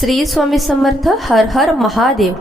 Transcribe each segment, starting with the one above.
श्री स्वामी समर्थ हर हर महादेव.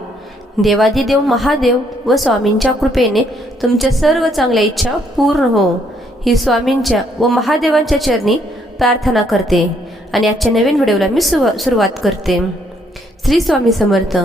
देवादिदेव महादेव व स्वामींच्या कृपेने तुमच्या सर्व चांगल्या इच्छा पूर्ण हो. ही स्वामींच्या व महादेवांच्या चरणी प्रार्थना करते आणि आजच्या नवीन व्हिडिओला मी सुव सुरुवात करते. श्री स्वामी समर्थ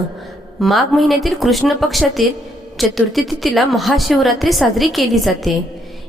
माघ महिन्यातील कृष्ण पक्षातील चतुर्थी तिथीला महाशिवरात्री साजरी केली जाते.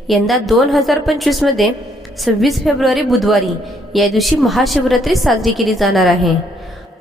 यंदा दोन हजार पंचवीसमध्ये सव्वीस फेब्रुवारी बुधवारी या दिवशी महाशिवरात्री साजरी केली जाणार आहे.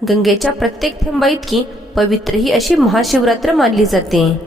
गंगेच्या प्रत्येक थेंबा इतकी पवित्र ही अशी महाशिवरात्र मानली जाते.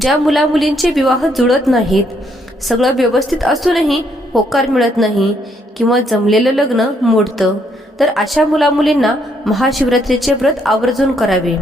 ज्या मुलामुलींचे विवाह जुळत नाहीत सगळं व्यवस्थित असूनही होकार मिळत नाही किंवा जमलेलं लग्न मोडतं तर अशा मुलामुलींना महाशिवरात्रीचे व्रत आवर्जून करावे.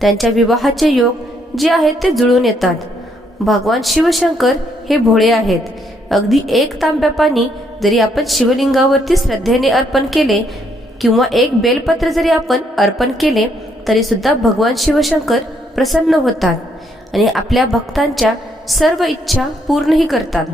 त्यांच्या विवाहाचे योग जे आहेत ते जुळून येतात. भगवान शिवशंकर हे भोळे आहेत. अगदी एक तांब्या पाणी जरी आपण शिवलिंगावरती श्रद्धेने अर्पण केले किंवा एक बेलपत्र जरी आपण अर्पण केले तरी सुद्धा भगवान शिवशंकर प्रसन्न होतात आणि आपल्या भक्तांच्या सर्व इच्छा पूर्णही करतात.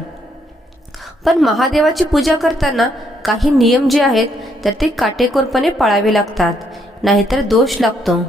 पण महादेवाची पूजा करताना काही नियम जे आहेत तर ते काटेकोरपणे पाळावे लागतात नाहीतर दोष लागतो.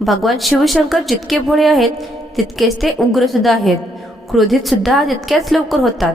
भगवान शिवशंकर जितके भोळे आहेत तितकेच ते उग्रसुद्धा आहेत. क्रोधितसुद्धा तितक्याच लवकर होतात.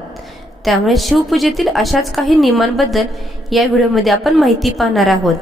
त्यामुळे शिवपूजेतील अशाच काही नियमांबद्दल या व्हिडिओमध्ये आपण माहिती पाहणार आहोत.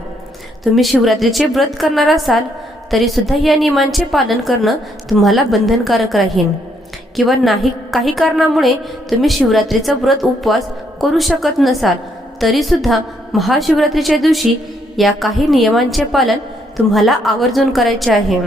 तुम्ही शिवरात्रीचे व्रत करणार असाल तरीसुद्धा या नियमांचे पालन करणं तुम्हाला बंधनकारक राहील किंवा नाही काही कारणामुळे तुम्ही शिवरात्रीचा व्रत उपवास करू शकत नसाल तरीसुद्धा महाशिवरात्रीच्या दिवशी या काही नियमांचे पालन तुम्हाला आवर्जून करायचे आहे.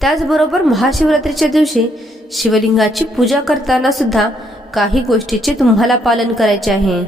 त्याचबरोबर महाशिवरात्रीच्या दिवशी शिवलिंगाची पूजा करताना सुद्धा काही गोष्टीचे तुम्हाला पालन करायचे आहे.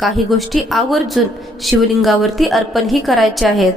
काही गोष्टी आवर्जून शिवलिंगावरती अर्पणही करायचे आहेत.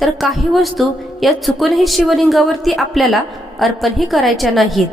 तर काही वस्तू या चुकूनही शिवलिंगावरती आपल्याला अर्पणही करायच्या नाहीत.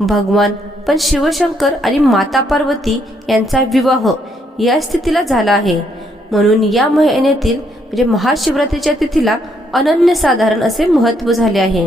भगवान पण शिवशंकर आणि माता पार्वती यांचा विवाह या स्थितीला झाला आहे. म्हणून या महिन्यातील म्हणजे महाशिवरात्रीच्या तिथीला अनन्यसाधारण असे महत्त्व झाले आहे.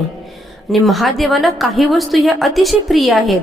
आणि महादेवांना काही वस्तू ह्या अतिशय प्रिय आहेत.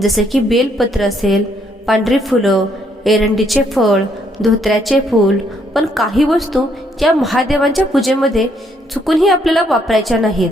जसे की बेलपत्र असेल पांढरी फुलं एरंडीचे फळ धोत्र्याचे फूल पण काही वस्तू या महादेवांच्या पूजेमध्ये चुकूनही आपल्याला वापरायच्या नाहीत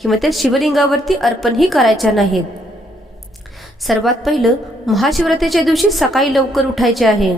किंवा त्या शिवलिंगावरती अर्पणही करायच्या नाहीत. सर्वात पहिलं महाशिवरात्रीच्या दिवशी सकाळी लवकर उठायचे आहे.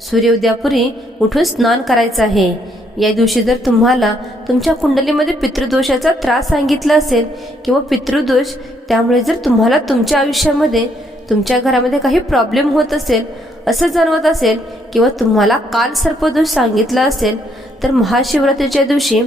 सूर्योदयापूर्वी उठून स्नान करायचं आहे. या दिवशी जर तुम्हाला तुमच्या कुंडलीमध्ये पितृदोषाचा त्रास सांगितला असेल किंवा पितृदोष त्यामुळे जर तुम्हाला तुमच्या आयुष्यामध्ये तुमच्या घरामध्ये काही प्रॉब्लेम होत असेल असं जाणवत असेल किंवा तुम्हाला काल सर्पदोष सांगितला असेल तर महाशिवरात्रीच्या दिवशी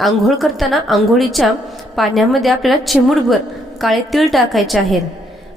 आंघोळ करताना आंघोळीच्या पाण्यामध्ये आपल्याला चिमुडभर काळे तीळ टाकायचे आहेत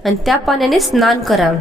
आणि त्या पाण्याने स्नान करा.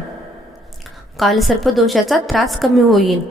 कालसर्पदोषाचा त्रास कमी होईल.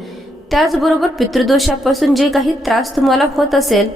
त्याचबरोबर पितृदोषापासून जे काही त्रास तुम्हाला होत असेल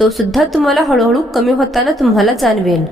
तो सुद्धा तुम्हाला हळूहळू कमी होताना तुम्हाला जाणवेल.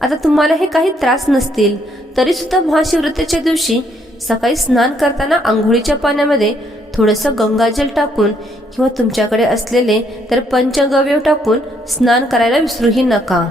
आता तुम्हाला हे काही त्रास नसतील तरी सुद्धा महाशिवरात्रीच्या दिवशी सकाळी स्नान करताना आंघोळीच्या पाण्यामध्ये थोडंसं गंगाजल टाकून किंवा तुमच्याकडे असलेले तर पंचगव्य टाकून स्नान करायला विसरूही नका.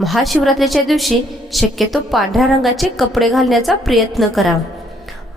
महाशिवरात्रीच्या दिवशी शक्यतो पांढऱ्या रंगाचे कपडे घालण्याचा प्रयत्न करा.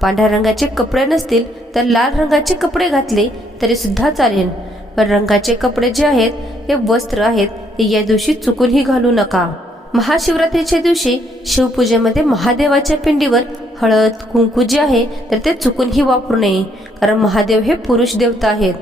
पांढऱ्या रंगाचे कपडे नसतील तर लाल रंगाचे कपडे घातले तरी सुद्धा चालेल. पण रंगाचे कपडे जे आहेत हे वस्त्र आहेत ते या दिवशी चुकूनही घालू नका. महाशिवरात्रीच्या दिवशी शिवपूजेमध्ये महादेवाच्या पिंडीवर हळद कुंकू जे आहे तर ते चुकूनही वापरू नये. कारण महादेव हे पुरुष देवता आहेत.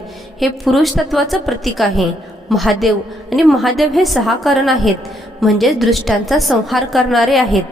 हे पुरुष तत्वाचं प्रतीक आहे. महादेव आणि महादेव हे सहा कारण आहेत. म्हणजेच दृष्टांचा संहार करणारे आहेत.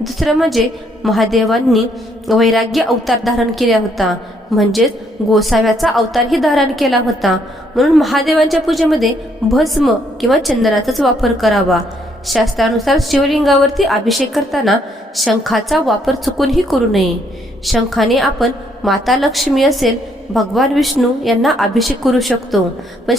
दुसरं म्हणजे महादेवांनी वैराग्य अवतार धारण केला होता. म्हणजेच गोसाव्याचा अवतारही धारण केला होता. म्हणून महादेवांच्या पूजेमध्ये भस्म किंवा चंदनाचाच वापर करावा. शास्त्रानुसार शिवलिंगावरती अभिषेक करताना शंखाचा वापर चुकूनही करू नये. शंखाने आपण माता लक्ष्मी असेल भगवान विष्णू यांना अभिषेक करू शकतो. पण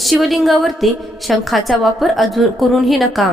शिवलिंगावरती शंखाचा वापर अजून करूनही नका.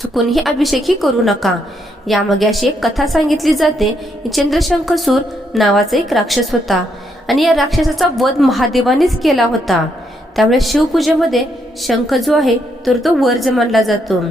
चुकूनही अभिषेकही करू नका. यामागे अशी एक कथा सांगितली जाते. चंद्रशंखसूर नावाचा एक राक्षस होता आणि या राक्षसाचा वध महादेवानेच केला होता. त्यामुळे शिवपूजेमध्ये शंख जो आहे तर तो वर्ज मानला जातो.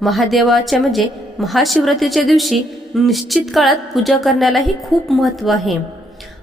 महादेवाच्या म्हणजे महाशिवरात्रीच्या दिवशी निश्चित काळात पूजा करण्यालाही खूप महत्त्व आहे.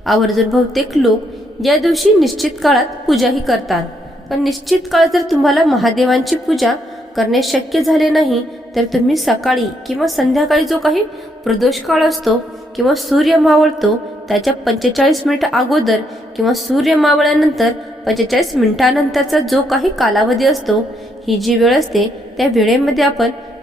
आवर्जून बहुतेक लोक या दिवशी निश्चित काळात पूजाही करतात. पण निश्चित काळ जर तुम्हाला महादेवांची पूजा करणे शक्य झाले नाही तर तुम्ही सकाळी किंवा संध्याकाळी जो काही प्रदोष काळ असतो किंवा सूर्य मावळतो त्याच्या पंचेचाळीस मिनिट अगोदर किंवा सूर्य मावळल्यानंतर पंचेचाळीस मिनिटानंतरचा जो काही कालावधी असतो ही जी वेळ असते त्या वेळेमध्ये आपण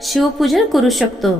शिवपूजन करू शकतो.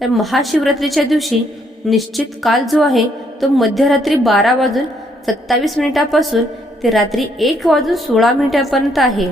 तर महाशिवरात्रीच्या दिवशी निश्चित काल जो आहे तो मध्यरात्री बारा वाजून सत्तावीस मिनिटापासून ते रात्री एक वाजून सोळा मिनिटापर्यंत आहे.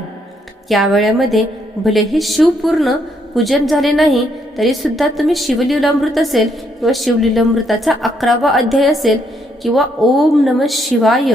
या वेळेमध्ये भलेही शिवपूर्ण पूजन झाले नाही तरी सुद्धा तुम्ही शिवलीलामृत असेल किंवा शिवलीलामृताचा अकरावा अध्याय असेल किंवा ओम नम शिवाय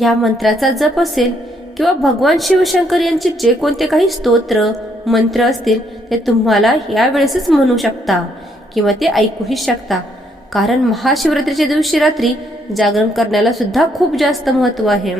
या मंत्राचा जप असेल किंवा भगवान शिवशंकर यांचे जे कोणते काही स्तोत्र मंत्र असतील ते तुम्हाला यावेळेसच म्हणू शकता किंवा ते ऐकूही शकता. कारण महाशिवरात्रीच्या दिवशी रात्री जागरण करण्याला सुद्धा खूप जास्त महत्त्व आहे.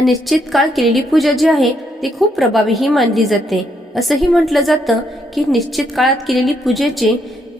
निश्चित काळ केलेली पूजा जी आहे ती खूप प्रभावीही मानली जाते. असंही म्हटलं जातं की निश्चित काळात केलेली पूजेची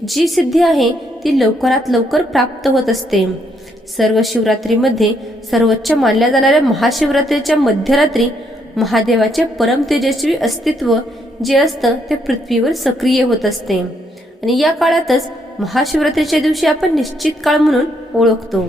जी सिद्धी आहे ती लवकरात लवकर प्राप्त होत असते. सर्व शिवरात्रीमध्ये सर्वोच्च मानल्या जाणाऱ्या महाशिवरात्रीच्या मध्यरात्री महादेवाचे परम तेजस्वी अस्तित्व जे असतं ते पृथ्वीवर सक्रिय होत असते. आणि या काळातच महाशिवरात्रीच्या दिवशी आपण निश्चित काळ म्हणून ओळखतो.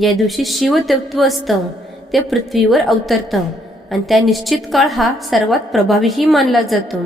या दिवशी शिवतत्व असतं. ते पृथ्वीवर अवतरतं आणि त्या निश्चित काळ हा सर्वात प्रभावीही मानला जातो.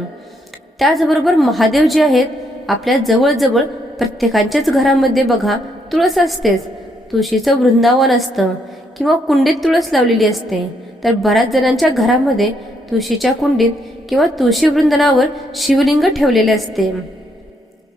त्याचबरोबर महादेव जे आहेत आपल्या जवळजवळ प्रत्येकाच्याच घरामध्ये बघा तुळस असतेच. तुळशीचं वृंदावन असतं किंवा कुंडीत तुळस लावलेली असते. तर बऱ्याच जणांच्या घरामध्ये तुळशीच्या कुंडीत किंवा तुळशी वृंदनावर शिवलिंग ठेवलेले असते.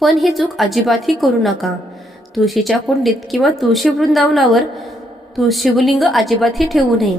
पण ही चूक अजिबातही करू नका. तुळशीच्या कुंडीत किंवा तुळशी वृंदावनावर तु शिवलिंग अजिबातही ठेवू नये.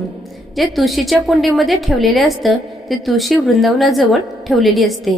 जे तुळशीच्या कुंडीमध्ये ठेवलेले असतं ते तुळशी वृंदावनाजवळ ठेवलेली असते.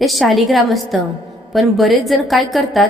ते शालिग्राम असतं. पण बरेच जण काय करतात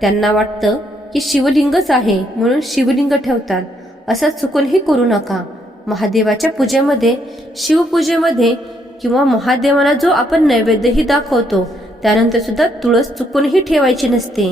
त्यांना वाटतं की शिवलिंगच आहे म्हणून शिवलिंग ठेवतात. असं चुकूनही करू नका. महादेवाच्या पूजेमध्ये शिवपूजेमध्ये किंवा महादेवाला जो आपण नैवेद्यही दाखवतो त्यानंतर सुद्धा तुळस चुकूनही ठेवायची नसते.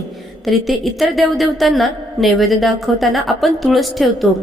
तरी ते इतर देवदेवतांना नैवेद्य दाखवताना आपण तुळस ठेवतो.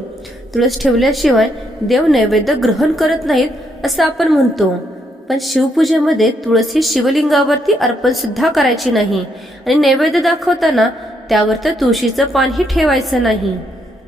तुळस ठेवल्याशिवाय देव नैवेद्य ग्रहण करत नाहीत असं आपण म्हणतो. पण शिवपूजेमध्ये तुळस ही शिवलिंगावरती अर्पण सुद्धा करायची नाही आणि नैवेद्य दाखवताना त्यावर तर तुळशीचं पानही ठेवायचं नाही.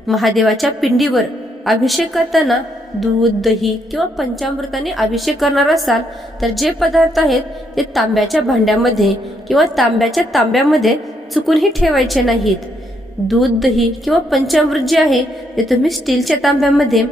महादेवाच्या पिंडीवर अभिषेक करताना दूध दही किंवा पंचामृताने अभिषेक करणार असाल तर जे पदार्थ आहेत ते तांब्याच्या भांड्यामध्ये किंवा तांब्याच्या तांब्यामध्ये चुकूनही ठेवायचे नाहीत. दूध दही किंवा पंचामृत जे आहे ते तुम्ही स्टीलच्या तांब्यामध्ये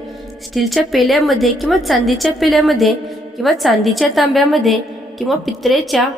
स्टीलच्या पेल्यामध्ये किंवा चांदीच्या पेल्यामध्ये किंवा चांदीच्या तांब्यामध्ये किंवा पित्रेच्या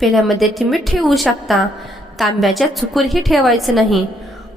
पेल्यामध्ये तुम्ही ठेवू शकता. तांब्याच्या चुकूनही ठेवायचं नाही.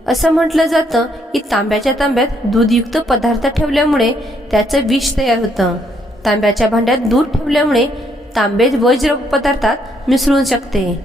असं म्हटलं जातं की तांब्याच्या तांब्यात दूधयुक्त पदार्थ ठेवल्यामुळे त्याचं विष तयार होतं. तांब्याच्या भांड्यात दूध ठेवल्यामुळे तांबे वज्र पदार्थात मिसळू शकते.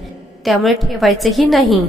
त्यामुळे ठेवायचंही नाही.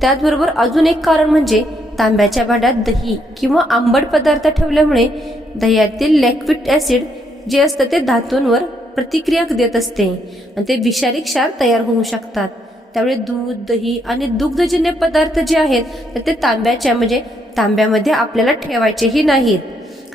त्याचबरोबर अजून एक कारण म्हणजे तांब्याच्या भांड्यात दही किंवा आंबट पदार्थ ठेवल्यामुळे दह्यातील लॅक्विड ॲसिड जे असतं ते धातूंवर प्रतिक्रिया देत असते आणि ते विषारी क्षार तयार होऊ शकतात. त्यामुळे दूध दही आणि दुग्धजन्य पदार्थ जे आहेत तर ते तांब्याच्या म्हणजे तांब्यामध्ये आपल्याला ठेवायचेही नाहीत.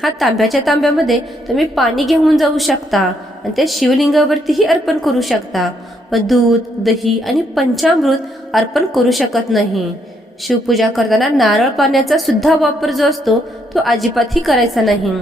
हा तांब्याच्या तांब्यामध्ये तुम्ही पाणी घेऊन जाऊ शकता आणि ते शिवलिंगावरतीही अर्पण करू शकता. पण दूध दही आणि पंचामृत अर्पण करू शकत नाही. शिवपूजा करताना नारळ पाण्याचा सुद्धा वापर जो असतो तो अजिबातही करायचा नाही.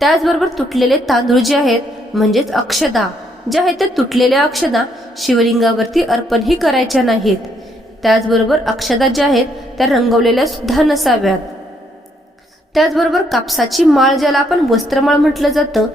त्याचबरोबर तुटलेले तांदूळ जे आहेत म्हणजेच अक्षदा ज्या आहेत त्या तुटलेल्या अक्षदा शिवलिंगावरती अर्पणही करायच्या नाहीत. त्याचबरोबर अक्षदा ज्या आहेत त्या रंगवलेल्या सुद्धा नसाव्यात. त्याचबरोबर कापसाची माळ ज्याला आपण वस्त्रमाळ म्हटलं जातं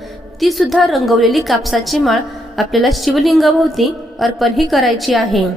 ती सुद्धा रंगवलेली कापसाची माळ आपल्याला शिवलिंगाभोवती अर्पणही करायची आहे.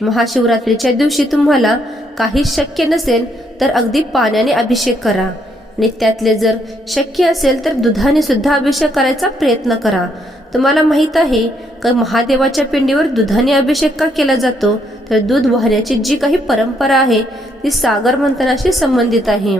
महाशिवरात्रीच्या दिवशी तुम्हाला काही शक्य नसेल तर अगदी पाण्याने अभिषेक करा. आणि त्यातले जर शक्य असेल तर दुधाने सुद्धा अभिषेक करायचा प्रयत्न करा. तुम्हाला माहीत आहे का महादेवाच्या पिंडीवर दुधाने अभिषेक का केला जातो? तर दूध वाहण्याची जी काही परंपरा आहे ती सागर मंथनाशी संबंधित आहे.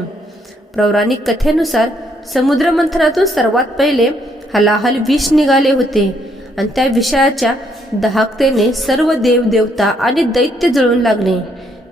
पौराणिक कथेनुसार समुद्र मंथनातून सर्वात पहिले हलाहल विष निघाले होते. आणि त्या विषयाच्या दहाकतेने सर्व देवदेवता आणि दैत्य जळून लागले.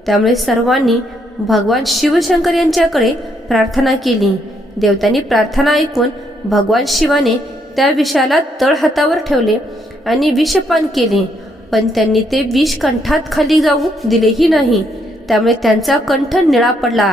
त्यामुळे सर्वांनी भगवान शिवशंकर यांच्याकडे प्रार्थना केली. देवतांनी प्रार्थना ऐकून भगवान शिवाने त्या विषाला तळहातावर ठेवले आणि विषपान केले. पण त्यांनी ते विष कंठात खाली जाऊ दिलेही नाही. त्यामुळे त्यांचा कंठ निळा पडला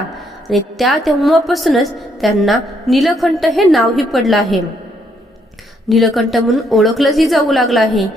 आणि त्या तेव्हापासूनच त्यांना नीलकंठ हे नावही पडलं आहे. नीलकंठ म्हणून ओळखलंही जाऊ लागलं आहे.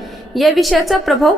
या विषयाचा प्रभाव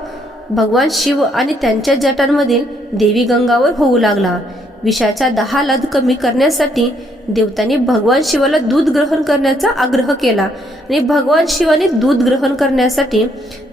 भगवान शिव आणि त्यांच्या जटांमधील देवी गंगावर होऊ लागला. विषाचा दहा लाद कमी करण्यासाठी देवतांनी भगवान शिवाला दूध ग्रहण करण्याचा आग्रह केला. आणि भगवान शिवाने दूध ग्रहण करण्यासाठी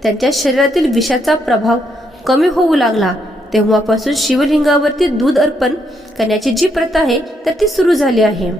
त्यांच्या शरीरातील विषाचा प्रभाव कमी होऊ लागला. तेव्हापासून शिवलिंगावरती दूध अर्पण करण्याची जी प्रथा आहे तर ती सुरू झाली आहे.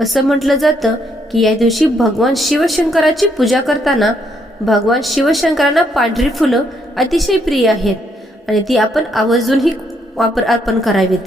असं म्हटलं जातं की या दिवशी भगवान शिवशंकराची पूजा करताना भगवान शिवशंकरांना पांढरी फुलं अतिशय प्रिय आहेत. आणि ती आपण आवर्जूनही वापर अर्पण करावीत.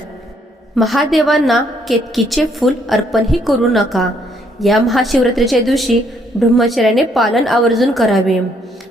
महादेवांना केतकीचे फूल अर्पणही करू नका. या महाशिवरात्रीच्या दिवशी ब्रह्मचर्याने पालन आवर्जून करावे.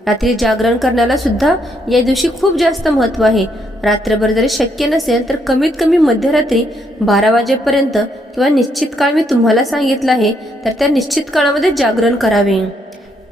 रात्री जागरण करण्याला सुद्धा या दिवशी खूप जास्त महत्त्व आहे. रात्रभर जरी शक्य नसेल तर कमीत कमी मध्यरात्री बारा वाजेपर्यंत किंवा निश्चित काळ मी तुम्हाला सांगितलं आहे तर त्या निश्चित काळामध्ये जागरण करावे.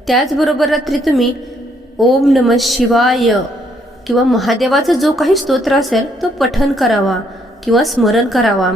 त्याचबरोबर रात्री तुम्ही ओम नम शिवाय किंवा महादेवाचा जो काही स्तोत्र असेल तो पठन करावा. किंवा स्मरण करावा.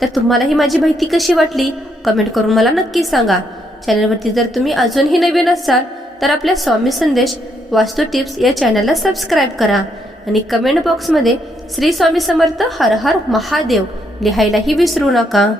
तर तुम्हाला ही माझी माहिती कशी वाटली? कमेंट करून मला नक्की सांगा. चॅनलवरती जर तुम्ही अजूनही नवीन असाल तर आपल्या स्वामी संदेश वास्तू टिप्स या चॅनलला सबस्क्राईब करा. आणि कमेंट बॉक्समध्ये श्री स्वामी समर्थ हर हर महादेव लिहायलाही विसरू नका.